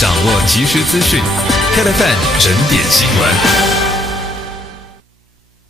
掌握即时资讯，KFN 整点新闻。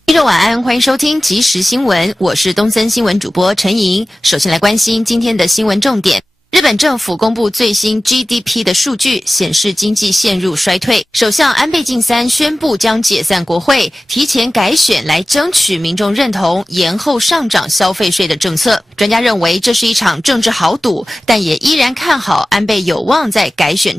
听众晚安，欢迎收听即时新闻，我是东森新闻主播陈莹。首先来关心今天的新闻重点。日本政府公布最新 GDP 的数据，显示经济陷入衰退。首相安倍晋三宣布将解散国会，提前改选来争取民众认同延后上涨消费税的政策。专家认为这是一场政治豪赌，但也依然看好安倍有望在改选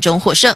中获胜。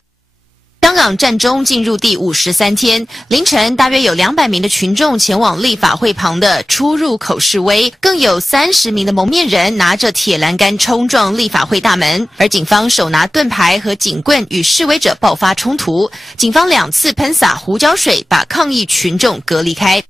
香港战中进入第五十三天，凌晨大约有两百名的群众前往立法会旁的出入口示威，更有三十名的蒙面人拿着铁栏杆冲撞立法会大门，而警方手拿盾牌和警棍与示威者爆发冲突，警方两次喷洒胡椒水把抗议群众隔离开。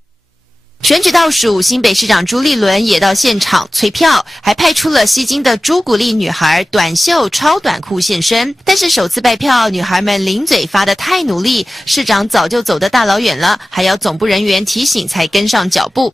选举倒数，新北市长朱立伦也到现场催票，还派出了吸金的朱古力女孩短袖超短裤现身。但是首次拜票，女孩们零嘴发的太努力，市长早就走得大老远了，还要总部人员提醒才跟上脚步。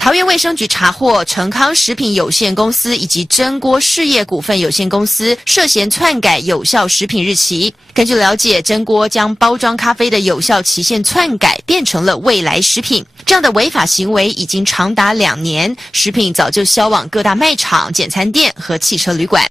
桃园卫生局查获成康食品有限公司以及蒸锅事业股份有限公司涉嫌篡改有效食品日期。根据了解，蒸锅将包装咖啡的有效期限篡改，变成了未来食品。这样的违法行为已经长达两年，食品早就销往各大卖场、简餐店和汽车旅馆。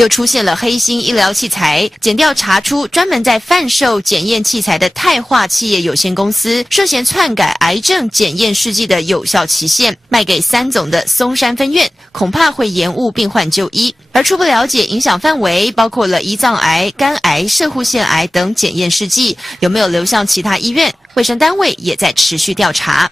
又出现了黑心医疗器材，检调查出专门在贩售检验器材的泰化企业有限公司涉嫌篡改癌症检验试剂的有效期限，卖给三总的松山分院，恐怕会延误病患就医。而初步了解，影响范围包括了胰脏癌、肝癌、射护腺癌等检验试剂有没有流向其他医院，卫生单位也在持续调查。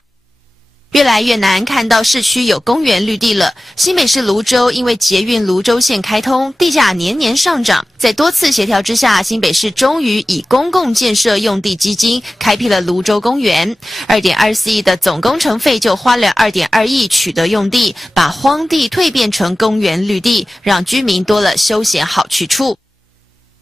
越来越难看到市区有公园绿地了。新北市泸州因为捷运泸州线开通，地价年年上涨。在多次协调之下，新北市终于以公共建设用地基金开辟了泸州公园。二点二四亿的总工程费就花了二点二亿取得用地，把荒地蜕变成公园绿地，让居民多了休闲好去处。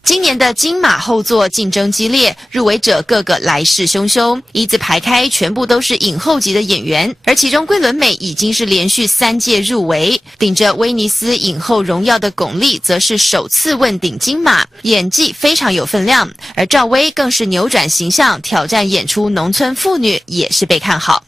今年的金马后座竞争激烈，入围者个个来势汹汹，一字排开，全部都是影后级的演员。而其中桂纶镁已经是连续三届入围，顶着威尼斯影后荣耀的巩俐则是首次问鼎金马，演技非常有分量。而赵薇更是扭转形象，挑战演出农村妇女，也是被看好。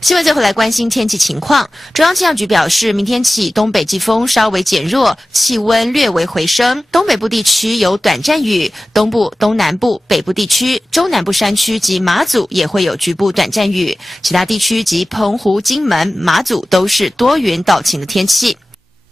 新闻最后来关心天气情况。中央气象局表示，明天起东北季风稍微减弱，气温略微回升。东北部地区有短暂雨，东部、东南部、北部地区、中南部山区及马祖也会有局部短暂雨。其他地区及澎湖、金门、马祖都是多云到晴的天气。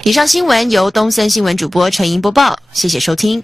以上新闻由东森新闻主播陈莹播报，谢谢收听。